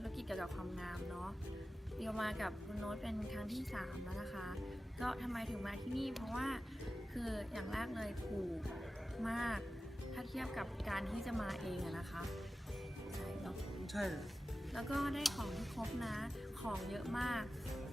เรามากับคุณโน้ตเป็นครั้งที่ 3 แล้วนะคะ ก็ทำไมถึงมาที่นี่ เพราะว่าคืออย่างแรกเลยถูกมาก ถ้าเทียบกับการที่จะมาเองอะนะคะ ใช่เนอะใช่ แล้วก็ได้ของที่ครบนะ ของเยอะมาก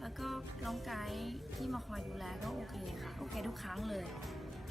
แล้วก็น้องไกด์ที่มาคอยดูแลก็โอเคค่ะ โอเคทุกครั้งเลย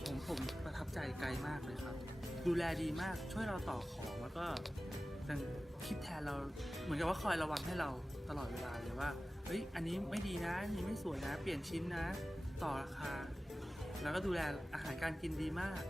ผมผมประทับ ใจไกลมากเลยครับ ดูแลดีมากช่วยเราต่อของแล้วก็ยังคิดแทนเราเหมือนกับว่าคอยระวังให้เราตลอดเวลาเลยว่าเฮ้ยอันนี้ไม่ดีนะอันนี้ไม่สวยนะ เปลี่ยนชิ้นนะ ต่อราคา แล้วก็ดูแลอาหารการกินดีมาก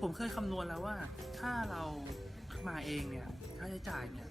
ผมเคยคำนวณแล้วว่า ถ้าเรามาเองเนี่ยค่าใช้จ่ายเนี่ย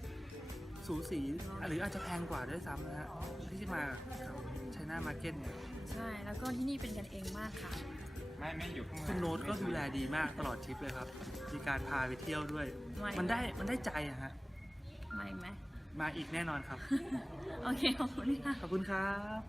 สูสีหรืออาจจะแพงกว่าด้วยซ้ำนะฮะที่จะมากับไชน่ามาร์เก็ตเนี่ยใช่ แล้วก็ที่นี่เป็นกันเองมากค่ะ ไม่ไม่อยู่ข้างใน คุณโน้ตก็ดูแลดีมากตลอดทริปเลยครับ มีการพาไปเที่ยวด้วยไม่มันได้มันได้ใจอะฮะ มาอีกไหมมาอีกแน่นอนครับ โอเคขอบคุณค่ะ ขอบคุณครับ